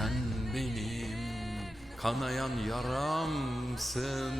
Sen benim kanayan yaramsın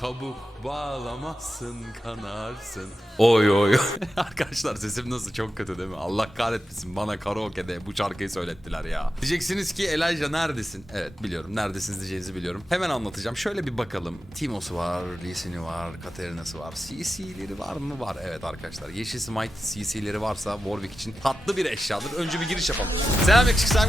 Kabuk bağlamazsın kanarsın. Oy oy Arkadaşlar sesim nasıl? Çok kötü değil mi? Allah kahretmesin bana karaoke'de bu şarkıyı söylettiler ya. Diyeceksiniz ki Elijah neredesin? Evet biliyorum. Neredesiniz diyeceğinizi biliyorum. Hemen anlatacağım. Şöyle bir bakalım. Timos'u var, Lee Sin'i var, Katarina'sı var. CC'leri var mı? Var. Evet arkadaşlar. Yeşil Smite CC'leri varsa Warwick için tatlı bir eşyadır. Önce bir giriş yapalım. Selam yakışık sen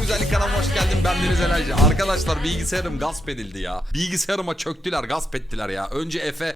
güzellik kanalıma hoş geldin. Ben Deniz Elijah. Arkadaşlar bilgisayarım gasp edildi ya. Bilgisayarıma çöktüler gasp ettiler ya Önce Efe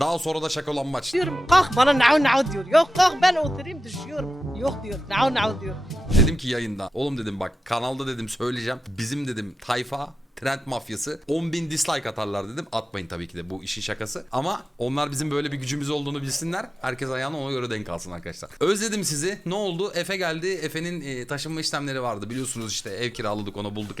Daha sonra da şakalanmaç. diyorum kalk bana nao nao diyor. Yok kalk ben oturayım düşüyorum. Yok diyor nao nao diyor. Dedim ki yayında. Oğlum dedim bak kanalda dedim söyleyeceğim. Bizim dedim tayfa trend mafyası 10 bin dislike atarlar dedim. Atmayın tabii ki de bu işin şakası. Ama onlar bizim böyle bir gücümüz olduğunu bilsinler. Herkes ayağına ona göre denk alsın arkadaşlar. Özledim sizi. Ne oldu? Efe geldi. Efe'nin e, taşınma işlemleri vardı. Biliyorsunuz işte ev kiraladık ona bulduk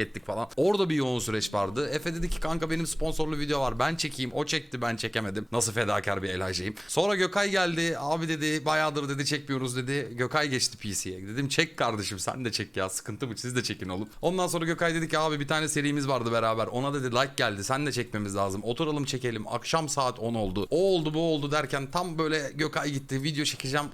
ettik falan. Orada bir yoğun süreç vardı. Efe dedi ki kanka benim sponsorlu video var. Ben çekeyim. O çekti ben çekemedim. Nasıl fedakar bir Elijah'yım. Sonra Gökay geldi. Abi dedi bayağıdır dedi çekmiyoruz dedi. Gökay geçti PC'ye. Dedim çek kardeşim sen de çek ya. Sıkıntı mı? Siz de çekin oğlum. Ondan sonra Gökay dedi ki abi bir tane serimiz vardı beraber. Ona dedi like geldi. Sen de çekmemiz lazım. Oturalım çekelim. Akşam saat 10 oldu. O oldu bu oldu derken tam böyle Gökay gitti. Video çekeceğim.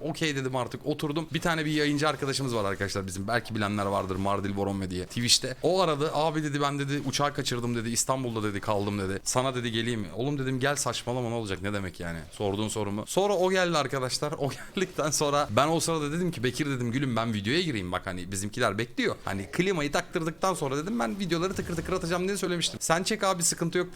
Okey dedim artık. Oturdum. Bir tane bir yayıncı arkadaşımız var arkadaşlar bizim. Belki bilenler vardır. Mardil Boronme diye. Twitch'te. O aradı. Abi dedi ben dedi uçağı kaçırdım dedi. İstanbul'da dedi kaldım dedi. Sana dedi geleyim mi? Oğlum dedim gel saçmalama ne olacak ne demek yani? Sorduğun sorumu. Sonra o geldi arkadaşlar. O geldikten sonra ben o sırada dedim ki Bekir dedim gülüm ben videoya gireyim. Bak hani bizimkiler bekliyor. Hani klimayı taktırdıktan sonra dedim ben videoları tıkır tıkır atacağım diye söylemiştim. Sen çek abi sıkıntı yok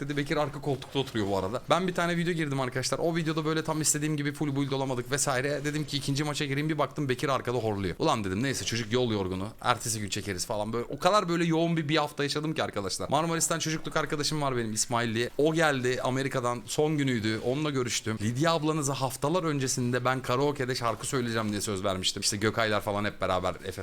dedi. Bekir arka koltukta oturuyor bu arada. Ben bir tane video girdim arkadaşlar. O videoda böyle tam istediğim gibi full build olamadık vesaire. Dedim ki ikinci maça gireyim bir baktım Bekir arkada horluyor. Ulan dedim neyse çocuk yol yorgunu. Ertesi gün çekeriz falan böyle. O kadar böyle yoğun bir bir hafta yaşadım ki arkadaşlar. Marmaris'ten çocukluk arkadaşım var benim İsmail diye. O geldi Amerika'dan son günüydü. Onunla görüştüm. Lidya ablanıza haftalar öncesinde ben karaoke'de şarkı söyleyeceğim diye söz vermiştim. İşte Gökaylar falan hep beraber Efe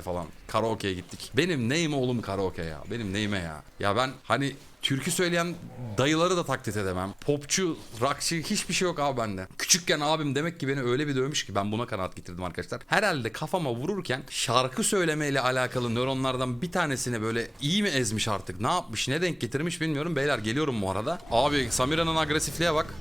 falan karaoke'ye gittik. Benim neyime oğlum karaoke ya. Benim neyime ya. Ya ben hani Türkü söyleyen dayıları da taklit edemem. Popçu, rockçı hiçbir şey yok abi bende. Küçükken abim demek ki beni öyle bir dövmüş ki ben buna kanaat getirdim arkadaşlar. Herhalde kafama vururken şarkı söylemeyle alakalı nöronlardan bir tanesini böyle iyi mi ezmiş artık? Ne yapmış? Ne denk getirmiş bilmiyorum. Beyler geliyorum bu arada. Abi Samira'nın agresifliğe bak.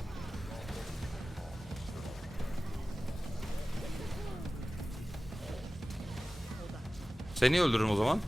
Seni öldürürüm o zaman.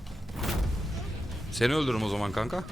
Seni öldürürüm o zaman kanka.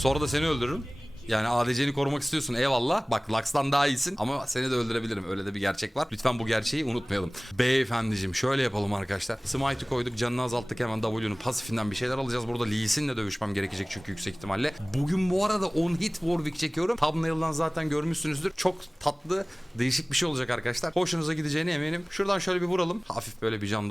Sonra da seni öldürürüm. Yani ADC'ni korumak istiyorsun eyvallah. Bak Lux'tan daha iyisin ama seni de öldürebilirim. Öyle de bir gerçek var. Lütfen bu gerçeği unutmayalım. Beyefendiciğim şöyle yapalım arkadaşlar. Smite'ı koyduk canını azalttık hemen W'nun pasifinden bir şeyler alacağız. Burada Lee Sin'le dövüşmem gerekecek çünkü yüksek ihtimalle. Bugün bu arada 10 hit Warwick çekiyorum. Thumbnail'dan zaten görmüşsünüzdür. Çok tatlı değişik bir şey olacak arkadaşlar. Hoşunuza gideceğine eminim. Şuradan şöyle bir vuralım. Hafif böyle bir can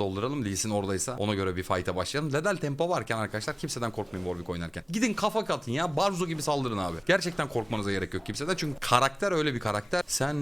dolduralım. Lee Sin oradaysa ona göre bir fight'a başlayalım. Ledel tempo varken arkadaşlar kimseden korkmayın Warwick oynarken. Gidin kafa katın ya. Barzo gibi saldırın abi. Gerçekten korkmanıza gerek yok kimseden. Çünkü karakter öyle bir karakter. Sen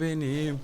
benim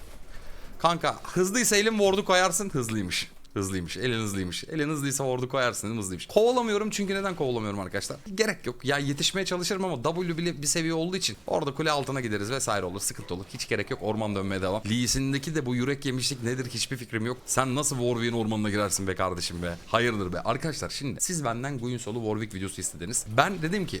Kanka hızlıysa elin ward'u koyarsın hızlıymış. Hızlıymış. Elin hızlıymış. Elin hızlıysa ward'u koyarsın hızlıymış. Kovalamıyorum çünkü neden kovalamıyorum arkadaşlar? Gerek yok. Ya yetişmeye çalışırım ama W bile bir seviye olduğu için orada kule altına gideriz vesaire olur. Sıkıntı olur. Hiç gerek yok. Orman dönmeye devam. Lee'sindeki de bu yürek yemişlik nedir hiçbir fikrim yok. Sen nasıl Warwick'in ormanına girersin be kardeşim be? Hayırdır be? Arkadaşlar şimdi siz benden Guin Solu Warwick videosu istediniz. Ben dedim ki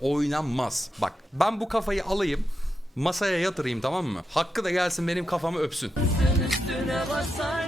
oynanmaz. Bak ben bu kafayı alayım. Masaya yatırayım tamam mı? Hakkı da gelsin benim kafamı öpsün.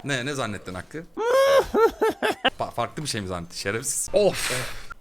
Ne ne zannettin Hakkı? Fa- farklı bir şey mi zannettin şerefsiz? Of.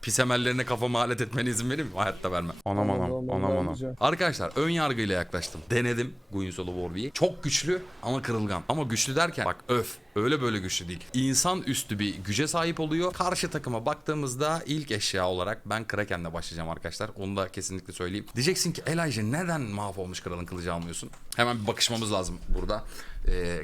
Pis emellerine kafamı alet etmene izin verir mi? Hayatta vermem. Anam anam anam anam. Arkadaşlar ön yargıyla yaklaştım. Denedim Guinsolo Warwick'i. Çok güçlü ama kırılgan. Ama güçlü derken bak öf. Öyle böyle güçlü değil. İnsan üstü bir güce sahip oluyor. Karşı takıma baktığımızda ilk eşya olarak ben Kraken'le başlayacağım arkadaşlar. Onu da kesinlikle söyleyeyim. Diyeceksin ki Elijah neden mahvolmuş kralın kılıcı almıyorsun? Hemen bir bakışmamız lazım burada. Ee,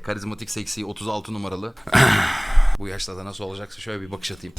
karizmatik seksi 36 numaralı. Bu yaşta da nasıl olacaksa şöyle bir bakış atayım.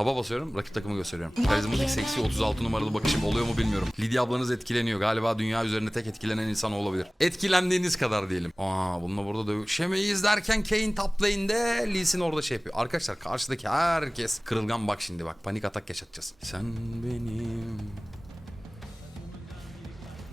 Taba basıyorum, rakip takımı gösteriyorum. Karizmatik seksi 36 numaralı bakışım oluyor mu bilmiyorum. Lidya ablanız etkileniyor. Galiba dünya üzerinde tek etkilenen insan olabilir. Etkilendiğiniz kadar diyelim. Aa bununla burada dövüşemeyiz derken Kane top lane'de Lee Sin orada şey yapıyor. Arkadaşlar karşıdaki herkes kırılgan bak şimdi bak. Panik atak yaşatacağız. Sen benim...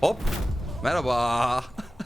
Hop. Merhaba.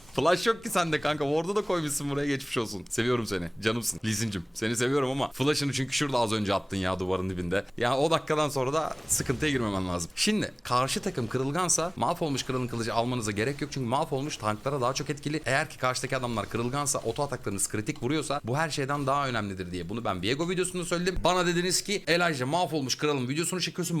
Flash yok ki sende kanka. Ward'u da koymuşsun buraya geçmiş olsun. Seviyorum seni. Canımsın. Lisin'cim. Seni seviyorum ama Flash'ını çünkü şurada az önce attın ya duvarın dibinde. Ya o dakikadan sonra da sıkıntıya girmemen lazım. Şimdi karşı takım kırılgansa mahvolmuş kralın kılıcı almanıza gerek yok. Çünkü mahvolmuş tanklara daha çok etkili. Eğer ki karşıdaki adamlar kırılgansa oto ataklarınız kritik vuruyorsa bu her şeyden daha önemlidir diye. Bunu ben Viego videosunda söyledim. Bana dediniz ki Elijah mahvolmuş kralın videosunu çekiyorsun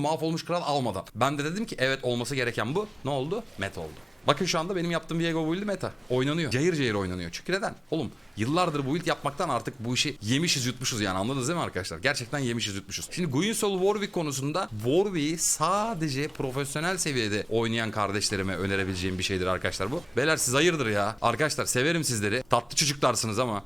mahvolmuş kral almadan. Ben de dedim ki evet olması gereken bu. Ne oldu? Met oldu. Bakın şu anda benim yaptığım Viego build'i meta. Oynanıyor. Cayır cayır oynanıyor. Çünkü neden? Oğlum yıllardır bu build yapmaktan artık bu işi yemişiz yutmuşuz yani anladınız değil mi arkadaşlar? Gerçekten yemişiz yutmuşuz. Şimdi Guinsol Warwick konusunda Warwick'i sadece profesyonel seviyede oynayan kardeşlerime önerebileceğim bir şeydir arkadaşlar bu. Beyler siz hayırdır ya. Arkadaşlar severim sizleri. Tatlı çocuklarsınız ama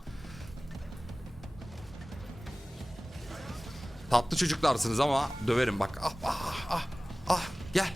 Tatlı çocuklarsınız ama döverim bak. Ah ah ah ah gel.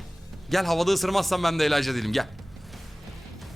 Gel havada ısırmazsan ben de Elijah değilim gel.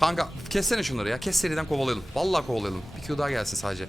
Kanka kessene şunları ya. Kes seriden kovalayalım. Vallahi kovalayalım. Bir Q daha gelsin sadece.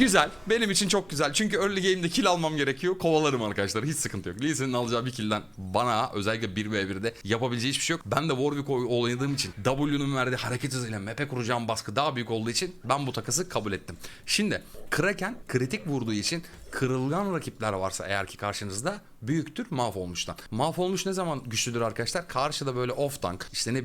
Güzel. Benim için çok güzel. Çünkü early game'de kill almam gerekiyor. Kovalarım arkadaşlar. Hiç sıkıntı yok. Lee Sin'in alacağı bir kill'den bana özellikle 1v1'de yapabileceği hiçbir şey yok. Ben de Warwick oy- oynadığım için W'nun verdiği hareket hızıyla map'e kuracağım baskı daha büyük olduğu için ben bu takası kabul ettim. Şimdi Kraken kritik vurduğu için kırılgan rakipler varsa eğer ki karşınızda büyüktür mahvolmuştan. Mahvolmuş ne zaman güçlüdür arkadaşlar? Karşıda böyle off tank işte ne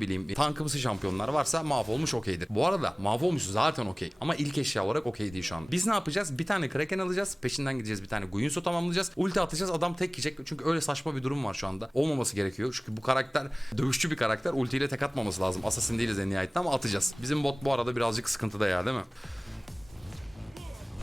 bileyim tankımsı şampiyonlar varsa mahvolmuş okeydir. Bu arada mahvolmuş zaten okey ama ilk eşya olarak okey değil şu an. Biz ne yapacağız? Bir tane Kraken alacağız. Peşinden gideceğiz bir tane Guinsoo tamamlayacağız. Ulti atacağız adam tek yiyecek. Çünkü öyle saçma bir durum var şu anda. Olmaması gerekiyor. Çünkü bu karakter dövüşçü bir karakter. Ultiyle tek atmaması lazım. Assassin değiliz en nihayetinde ama atacağız. Bizim bot bu arada birazcık sıkıntıda ya değil mi?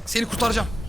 Seni kurtaracağım.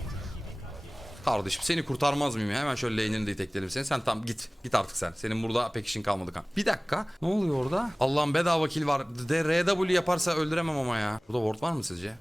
Kardeşim seni kurtarmaz mıyım? Hemen şöyle lane'ini de itekleyelim seni. Sen tam git. Git artık sen. Senin burada pek işin kalmadı kan. Bir dakika. Ne oluyor orada? Allah'ım bedava kill var. De RW yaparsa öldüremem ama ya. Burada ward var mı sizce?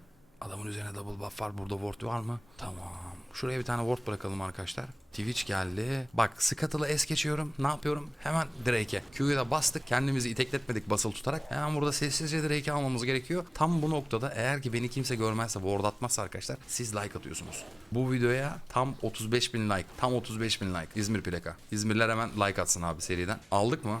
Adamın üzerine double buff var. Burada ward var mı? Tamam. Şuraya bir tane ward bırakalım arkadaşlar. Twitch geldi. Bak Scuttle'ı es geçiyorum. Ne yapıyorum? Hemen Drake'e. Q'yu da bastık. Kendimizi itekletmedik basılı tutarak. Hemen burada sessizce Drake'i almamız gerekiyor. Tam bu noktada eğer ki beni kimse görmezse, ward atmazsa arkadaşlar siz like atıyorsunuz. Bu videoya tam 35 bin like. Tam 35 bin like. İzmir plaka. İzmirler hemen like atsın abi seriden. Aldık mı?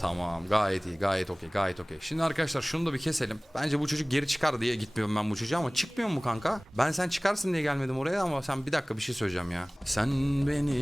Tamam. Gayet iyi. Gayet okey. Gayet okey. Şimdi arkadaşlar şunu da bir keselim. Bence bu çocuk geri çıkar diye gitmiyorum ben bu çocuğa ama çıkmıyor mu kanka? Ben sen çıkarsın diye gelmedim oraya ama sen bir dakika bir şey söyleyeceğim ya. Sen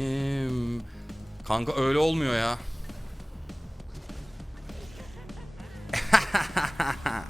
benim... Kanka öyle olmuyor ya.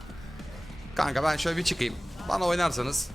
Kanka ben şöyle bir çıkayım. Bana oynarsanız.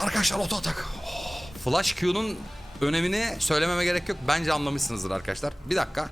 Arkadaşlar oto atak. Oh, Flash Q'nun önemini söylememe gerek yok. Bence anlamışsınızdır arkadaşlar. Bir dakika.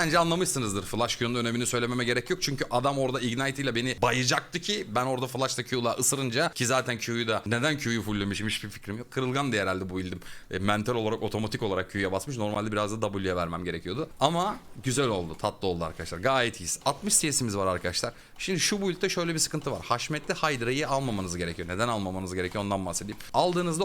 Bence anlamışsınızdır. Flash Q'nun önemini söylememe gerek yok. Çünkü adam orada Ignite ile beni bayacaktı ki ben orada Flash'ta Q'la ısırınca ki zaten Q'yu da neden Q'yu fulllemişim hiçbir fikrim yok. Kırılgan diye herhalde bu ildim. E, mental olarak otomatik olarak Q'ya basmış. Normalde biraz da W'ye vermem gerekiyordu. Ama güzel oldu. Tatlı oldu arkadaşlar. Gayet iyiyiz. 60 CS'imiz var arkadaşlar. Şimdi şu build'de şöyle bir sıkıntı var. Haşmetli Hydra'yı almamanız gerekiyor. Neden almamanız gerekiyor ondan bahsedeyim. Aldığınızda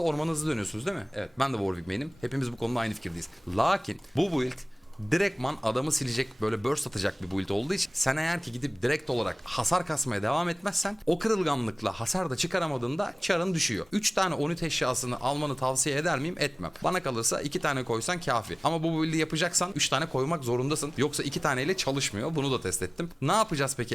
ormanınızı dönüyorsunuz değil mi? Evet ben de Warwick main'im. Hepimiz bu konuda aynı fikirdeyiz. Lakin bu build direktman adamı silecek böyle burst atacak bir build olduğu için sen eğer ki gidip direkt olarak hasar kasmaya devam etmezsen o kırılganlıkla hasar da çıkaramadığında çarın düşüyor. 3 tane 13 eşyasını almanı tavsiye eder miyim? Etmem. Bana kalırsa 2 tane koysan kafi. Ama bu build'i yapacaksan 3 tane koymak zorundasın. Yoksa 2 taneyle çalışmıyor. Bunu da test ettim. Ne yapacağız peki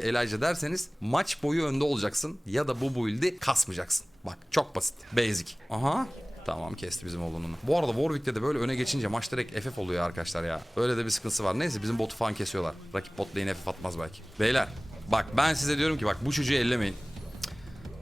Elijah derseniz maç boyu önde olacaksın ya da bu build'i kasmayacaksın. Bak çok basit. Basic. Aha Tamam kesti bizim oğlunun. Bu arada Warwick'te de böyle öne geçince maç direkt FF oluyor arkadaşlar ya. Öyle de bir sıkıntısı var. Neyse bizim botu falan kesiyorlar. Rakip bot lane FF atmaz belki. Beyler bak ben size diyorum ki bak bu çocuğu ellemeyin.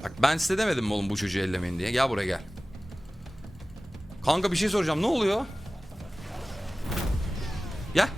Bak ben size demedim mi oğlum bu çocuğu ellemeyin diye. Gel buraya gel. Kanka bir şey soracağım. Ne oluyor? Gel.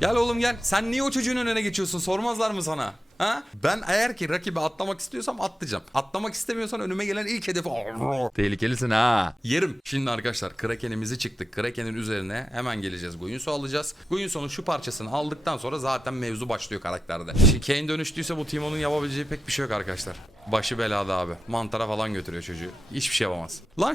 Gel oğlum gel. Sen niye o çocuğun önüne geçiyorsun? Sormazlar mı sana? Ha? Ben eğer ki rakibi atlamak istiyorsam atlayacağım. Atlamak istemiyorsan önüme gelen ilk hedefi... Tehlikelisin ha. Yerim. Şimdi arkadaşlar Kraken'imizi çıktık. Kraken'in üzerine hemen geleceğiz. Guinsoo alacağız. Guinsoo'nun şu parçasını aldıktan sonra zaten mevzu başlıyor karakterde. Şimdi Kane dönüştüyse bu Timon'un yapabileceği pek bir şey yok arkadaşlar. Başı belada abi. Mantara falan götürüyor çocuğu. Hiçbir şey yapamaz. Lan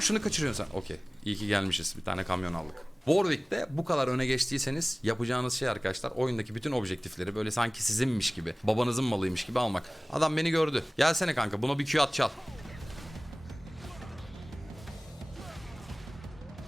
şunu kaçırıyorsun sen. Okey. İyi ki gelmişiz. Bir tane kamyon aldık. Warwick'te bu kadar öne geçtiyseniz yapacağınız şey arkadaşlar oyundaki bütün objektifleri böyle sanki sizinmiş gibi, babanızın malıymış gibi almak. Adam beni gördü. Gelsene kanka buna bir Q at çal.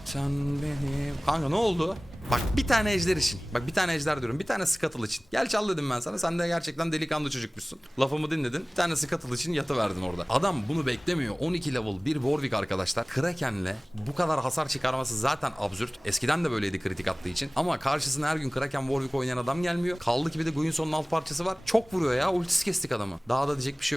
Sen beni... Kanka ne oldu? Bak bir tane ejder için. Bak bir tane ejder diyorum. Bir tane scuttle için. Gel çal dedim ben sana. Sen de gerçekten delikanlı çocukmuşsun. Lafımı dinledin. Bir tane scuttle için yatı verdin orada. Adam bunu beklemiyor. 12 level bir Warwick arkadaşlar. Kraken'le bu kadar hasar çıkarması zaten absürt. Eskiden de böyleydi kritik attığı için. Ama karşısına her gün Kraken Warwick oynayan adam gelmiyor. Kaldı ki bir de Guinson'un alt parçası var. Çok vuruyor ya. Ultisi kestik adamı. Daha da diyecek bir şey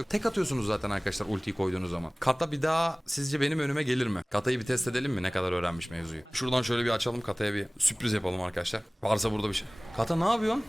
yok. Tek atıyorsunuz zaten arkadaşlar ultiyi koyduğunuz zaman. Kata bir daha sizce benim önüme gelir mi? Kata'yı bir test edelim mi? Ne kadar öğrenmiş mevzuyu. Şuradan şöyle bir açalım. Kata'ya bir sürpriz yapalım arkadaşlar. Varsa burada bir şey. Kata ne yapıyorsun?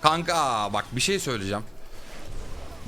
Kanka bak bir şey söyleyeceğim.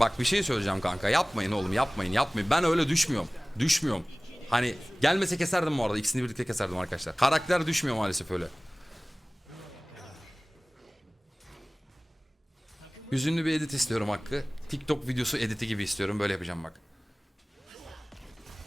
Bak bir şey söyleyeceğim kanka. Yapmayın oğlum yapmayın yapmayın. Ben öyle düşmüyorum. Düşmüyorum. Hani gelmese keserdim bu arada. İkisini birlikte keserdim arkadaşlar. Karakter düşmüyor maalesef öyle. Hüzünlü bir edit istiyorum Hakkı. TikTok videosu editi gibi istiyorum. Böyle yapacağım bak.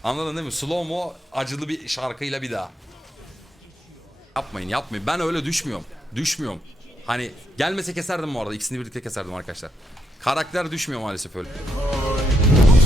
Anladın değil mi? Slow mo acılı bir şarkıyla bir daha. Yapmayın yapmayın. Ben öyle düşmüyorum. Düşmüyorum. Hani gelmese keserdim bu arada. İkisini birlikte keserdim arkadaşlar. Karakter düşmüyor maalesef öyle.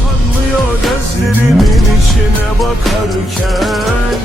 Anlıyor gözlerimin içine bakarken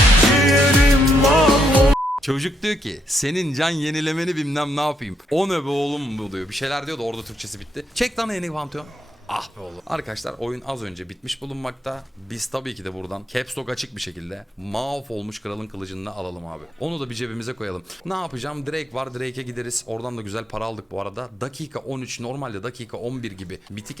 Ciğerim mahvolmuş Çocuk diyor ki senin can yenilemeni bilmem ne yapayım. O ne be oğlum bu diyor. Bir şeyler diyor da orada Türkçesi bitti. Çek lan yeni pantheon. Ah be oğlum. Arkadaşlar oyun az önce bitmiş bulunmakta. Biz tabii ki de buradan caps lock açık bir şekilde mahvolmuş kralın kılıcını alalım abi. Onu da bir cebimize koyalım. Ne yapacağım? Drake var. Drake'e gideriz. Oradan da güzel para aldık bu arada. Dakika 13 normalde dakika 11 gibi bitik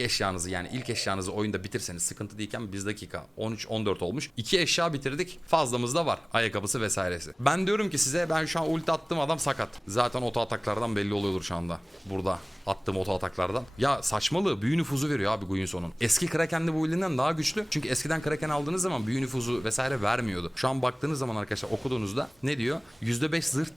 eşyanızı yani ilk eşyanızı oyunda bitirseniz sıkıntı değilken biz dakika 13-14 olmuş. İki eşya bitirdik. Fazlamız da var. Ayakkabısı vesairesi. Ben diyorum ki size ben şu an ulti attığım adam sakat. Zaten oto ataklardan belli oluyordur şu anda. Burada attığım oto ataklardan. Ya saçmalığı büyü nüfuzu veriyor abi Guinson'un. Eski Kraken'de bu ilinden daha güçlü. Çünkü eskiden Kraken aldığınız zaman büyü nüfuzu vesaire vermiyordu. Şu an baktığınız zaman arkadaşlar okuduğunuzda ne diyor? %5 zırh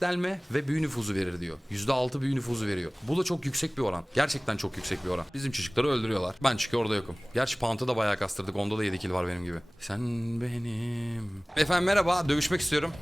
delme ve büyü nüfuzu verir diyor. %6 büyü nüfuzu veriyor. Bu da çok yüksek bir oran. Gerçekten çok yüksek bir oran. Bizim çocukları öldürüyorlar. Ben çünkü orada yokum. Gerçi Pant'ı da bayağı kastırdık. Onda da 7 kill var benim gibi. Sen benim. Efendim merhaba. Dövüşmek istiyorum.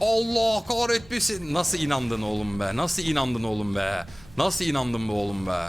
Allah kahretmesin. Nasıl inandın oğlum be? Nasıl inandın oğlum be? Nasıl inandın be oğlum be?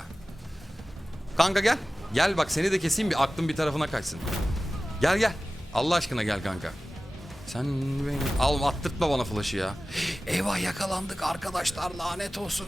Kanka gel. Gel bak seni de keseyim bir aklın bir tarafına kaçsın. Gel gel. Allah aşkına gel kanka. Sen beni... Al attırtma bana flash'ı ya. Eyvah yakalandık arkadaşlar lanet olsun.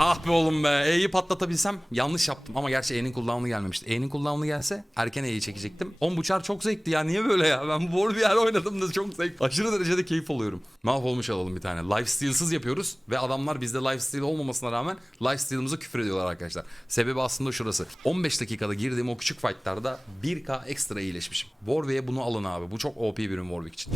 Ah be oğlum be. E'yi patlatabilsem yanlış yaptım. Ama gerçi E'nin cooldown'u gelmemişti. E'nin cooldown'u gelse erken E'yi çekecektim. On bu çar çok zevkli ya. Niye böyle ya? Ben bu bir yer oynadım da çok zevkli. Aşırı derecede keyif alıyorum. Mahvolmuş alalım bir tane. Lifesteal'sız yapıyoruz. Ve adamlar bizde lifesteal olmamasına rağmen lifesteal'ımızı küfür ediyorlar arkadaşlar. Sebebi aslında şurası. 15 dakikada girdiğim o küçük fightlarda 1k ekstra iyileşmişim. Warwick'e bunu alın abi. Bu çok OP bir ürün Warwick için.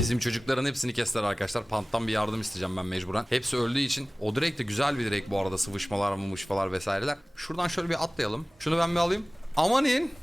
Bizim çocukların hepsini kestiler arkadaşlar. Pant'tan bir yardım isteyeceğim ben mecburen. Hepsi öldüğü için. O direkt de güzel bir direkt bu arada. Sıvışmalar, mımışmalar vesaireler. Şuradan şöyle bir atlayalım. Şunu ben bir alayım. Aman in.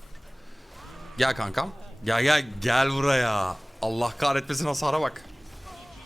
Gel kankam. Gel gel gel buraya. Allah kahretmesin hasara bak.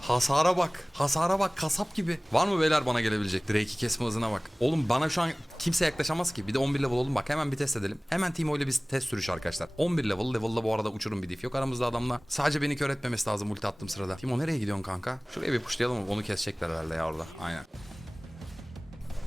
Hasara bak. Hasara bak kasap gibi. Var mı beyler bana gelebilecek? Drake'i kesme hızına bak. Oğlum bana şu an kimse yaklaşamaz ki. Bir de 11 level oldum. Bak hemen bir test edelim. Hemen Timo ile biz test sürüş arkadaşlar. 11 level. Level'da bu arada uçurum bir diff yok aramızda adamla. Sadece beni kör etmemesi lazım ulti attığım sırada. Timo nereye gidiyorsun kanka? Şuraya bir pushlayalım? Onu kesecekler herhalde ya orada. Aynen.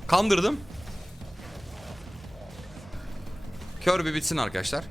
Kandırdım. Kör bir bitsin arkadaşlar.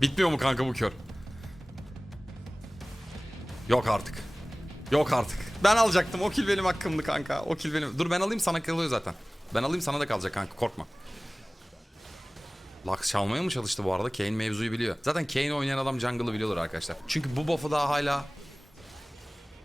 Bitmiyor mu kanka bu kör? Yok artık. Yok artık. Ben alacaktım. O kill benim hakkımdı kanka. O kill benim. Dur ben alayım sana kalıyor zaten. Ben alayım sana da kalacak kanka korkma. Lux çalmaya mı çalıştı bu arada? Kane mevzuyu biliyor. Zaten Kane oynayan adam jungle'ı biliyorlar arkadaşlar. Çünkü bu buff'ı daha hala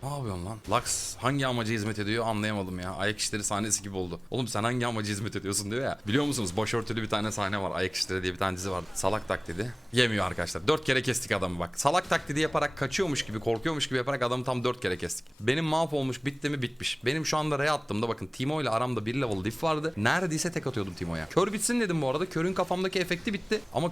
ne yapıyorsun lan? Lux hangi amaca hizmet ediyor anlayamadım ya. Ayak işleri sahnesi gibi oldu. Oğlum sen hangi amaca hizmet ediyorsun diyor ya. Biliyor musunuz başörtülü bir tane sahne var. Ayak işleri diye bir tane dizi vardı. Salak taklidi. Yemiyor arkadaşlar. Dört kere kestik adamı bak. Salak taklidi yaparak kaçıyormuş gibi korkuyormuş gibi yaparak adamı tam dört kere kestik. Benim mahvolmuş bitti mi bitmiş. Benim şu anda R'ye attığımda bakın Timo ile aramda bir level diff vardı. Neredeyse tek atıyordum Timo'ya. Kör bitsin dedim bu arada. Körün kafamdaki efekti bitti. Ama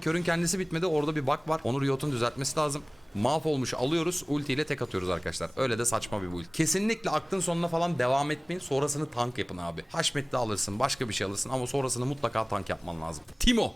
körün kendisi bitmedi. Orada bir bug var. Onu Riot'un düzeltmesi lazım mahvolmuş alıyoruz. Ulti ile tek atıyoruz arkadaşlar. Öyle de saçma bir build. Kesinlikle aklın sonuna falan devam etmeyin. Sonrasını tank yapın abi. Haşmetli alırsın başka bir şey alırsın ama sonrasını mutlaka tank yapman lazım. Timo.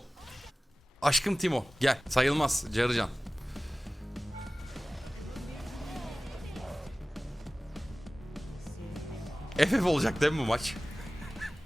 Aşkım Timo. Gel. Sayılmaz. Carıcan. FF olacak değil mi bu maç?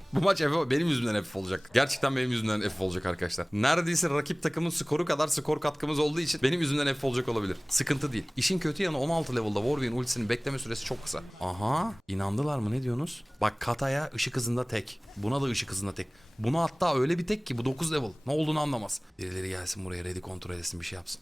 Bu maç FF benim yüzümden FF olacak. Gerçekten benim yüzümden FF olacak arkadaşlar. Neredeyse rakip takımın skoru kadar skor katkımız olduğu için benim yüzümden FF olacak olabilir. Sıkıntı değil. İşin kötü yanı 16 level'da Warwick'in ultisinin bekleme süresi çok kısa. Aha inandılar mı ne diyorsunuz? Bak Kata'ya ışık hızında tek. Buna da ışık hızında tek. Buna hatta öyle bir tek ki bu 9 level. Ne olduğunu anlamaz. Birileri gelsin buraya ready kontrol etsin bir şey yapsın.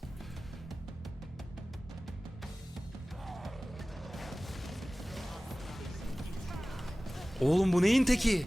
Oğlum bu neyin teki?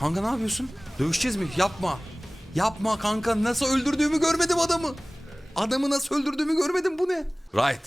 Kanka ne yapıyorsun? Dövüşeceğiz mi? Yapma. Yapma kanka. Nasıl öldürdüğümü görmedim adamı. Adamı nasıl öldürdüğümü görmedim bu ne? Right.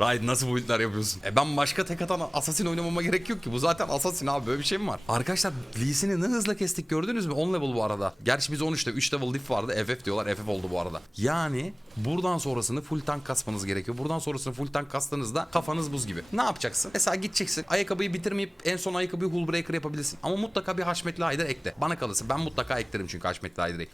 Right nasıl bu build'ler yapıyorsun? E ben başka tek atan Assassin oynamama gerek yok ki. Bu zaten Assassin abi böyle bir şey mi var? Arkadaşlar Lee Sin'i ne hızla kestik gördünüz mü? 10 level bu arada. Gerçi biz 13'te 3 level diff vardı. FF diyorlar. FF oldu bu arada. Yani buradan sonrasını full tank kasmanız gerekiyor. Buradan sonrasını full tank kastığınızda kafanız buz gibi. Ne yapacaksın? Mesela gideceksin. Ayakkabıyı bitirmeyip en son ayakkabıyı hull breaker yapabilirsin. Ama mutlaka bir Haşmetli Haydar ekle. Bana kalırsa ben mutlaka eklerim çünkü Haşmetli Haydar'ı.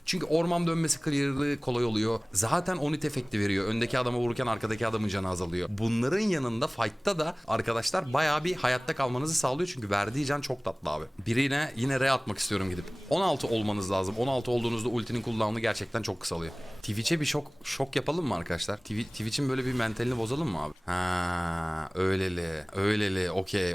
Çünkü orman dönmesi clearlığı kolay oluyor. Zaten onit efekti veriyor. Öndeki adama vururken arkadaki adamın canı azalıyor. Bunların yanında fight'ta da arkadaşlar bayağı bir hayatta kalmanızı sağlıyor. Çünkü verdiği can çok tatlı abi. Birine yine re atmak istiyorum gidip. 16 olmanız lazım. 16 olduğunuzda ultinin cooldown'u gerçekten çok kısalıyor. Twitch'e bir şok şok yapalım mı arkadaşlar? Twi- Twitch'in böyle bir mentalini bozalım mı abi? Ha, öyleli. Öyleli. Okey.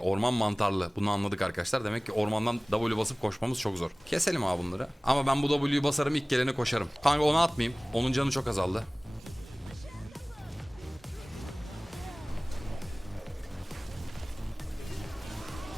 Orman mantarlı. Bunu anladık arkadaşlar. Demek ki ormandan W basıp koşmamız çok zor. Keselim abi bunları. Ama ben bu W'yu basarım ilk gelene koşarım. Kanka onu atmayayım. Onun canı çok azaldı.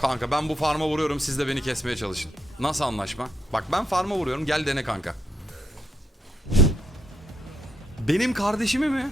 Kanka ben bu farma vuruyorum siz de beni kesmeye çalışın. Nasıl anlaşma? Bak ben farma vuruyorum gel dene kanka. Benim kardeşimi mi?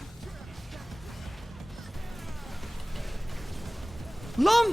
Lan!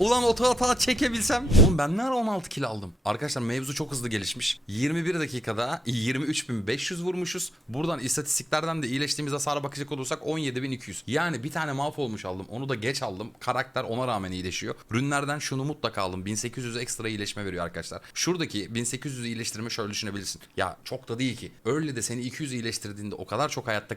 Ulan oto hata çekebilsem. Oğlum ben ne ara 16 kill aldım? Arkadaşlar mevzu çok hızlı gelişmiş. 21 dakikada 23.500 vurmuşuz. Buradan istatistiklerden de iyileştiğimiz hasara bakacak olursak 17.200. Yani bir tane mahvolmuş aldım. Onu da geç aldım. Karakter ona rağmen iyileşiyor. Rünlerden şunu mutlaka aldım. 1800 ekstra iyileşme veriyor arkadaşlar. Şuradaki 1800 iyileştirme şöyle düşünebilirsin. Ya çok da değil ki. Öyle de seni 200 iyileştirdiğinde o kadar çok hayatta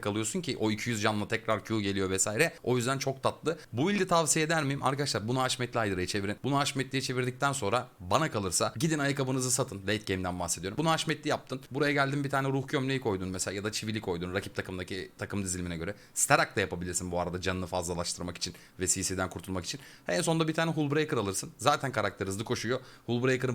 kalıyorsun ki o 200 canla tekrar Q geliyor vesaire. O yüzden çok tatlı. Bu build'i tavsiye eder miyim? Arkadaşlar bunu Haşmetli Hydra'ya çevirin. Bunu Haşmetli'ye çevirdikten sonra bana kalırsa gidin ayakkabınızı satın. Late game'den bahsediyorum. Bunu Haşmetli yaptın. Buraya geldin bir tane ruh gömleği koydun mesela ya da çivili koydun rakip takımdaki takım dizilimine göre. Starak da yapabilirsin bu arada canını fazlalaştırmak için ve CC'den kurtulmak için. En sonunda bir tane Hullbreaker alırsın. Zaten karakter hızlı koşuyor. Hullbreaker'ın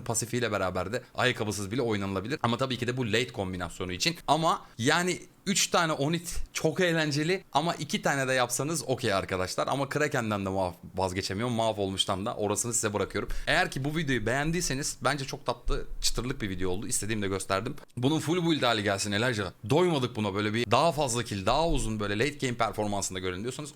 pasifiyle beraber de ayakkabısız bile oynanılabilir. Ama tabii ki de bu late kombinasyonu için. Ama yani 3 tane onit çok eğlenceli ama 2 tane de yapsanız okey arkadaşlar. Ama Kraken'den de vazgeçemiyorum. Mahvolmuştan da orasını size bırakıyorum. Eğer ki bu videoyu beğendiyseniz bence çok tatlı çıtırlık bir video oldu. İstediğimde gösterdim. Bunun full build hali gelsin Elijah. Doymadık buna böyle bir daha fazla kill, daha uzun böyle late game performansında görün diyorsanız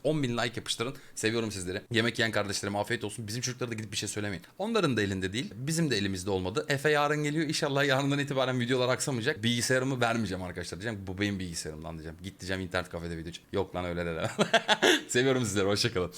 10.000 like yapıştırın. Seviyorum sizleri. Yemek yiyen kardeşlerime afiyet olsun. Bizim çocuklara da gidip bir şey söylemeyin. Onların da elinde değil. Bizim de elimizde olmadı. Efe yarın geliyor. İnşallah yarından itibaren videolar aksamayacak. Bilgisayarımı vermeyeceğim arkadaşlar. Diyeceğim bu benim bilgisayarım lan diyeceğim. Git diyeceğim internet kafede video. Yok lan öyle de. Seviyorum sizleri. Hoşçakalın.